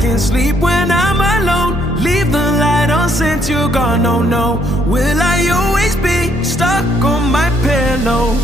can't sleep when I'm alone. Leave the light on since you're gone. Oh no, will I always be stuck on my pillow?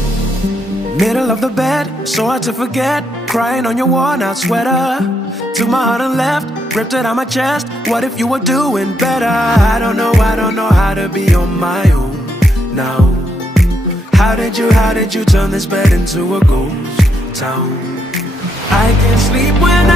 Middle of the bed, so hard to forget. Crying on your worn out sweater. Took my heart and left, ripped it out my chest. What if you were doing better? I don't know, I don't know how to be on my own now. How did you, how did you turn this bed into a ghost town? I can't sleep when I'm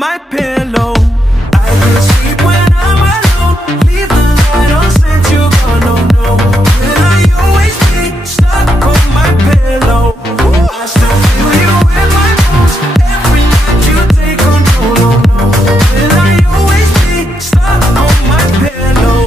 my pillow? I can't sleep when I'm alone. Leave the light on since you're gone. Oh no, will I always be stuck on my pillow? I still feel you in my bones. Every night you take control. Oh no, will I always be stuck on my pillow?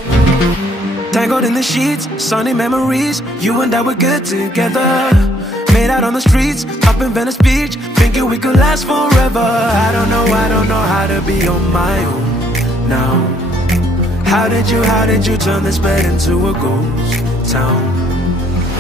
Tangled in the sheets, sunny memories. You and I were good together. Made out on the streets, up in Venice Beach, thinking we could last forever. I don't know, don't know how to be on my own now. How did you, how did you turn this bed into a ghost town?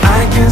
I can't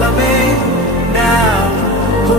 love me now? Who,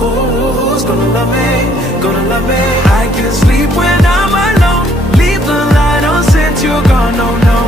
who, who's gonna love me? Gonna love me? I can't sleep when I'm alone. Leave the light on since you're gone. Oh no,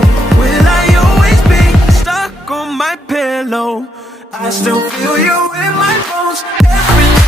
will I always be stuck on my pillow? I still feel you in my bones. Every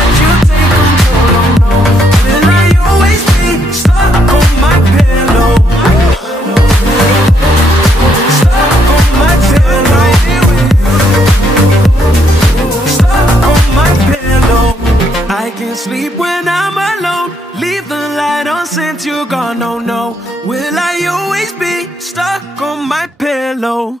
sleep when I'm alone. Leave the light on since you're gone. Oh no, will I always be stuck on my pillow?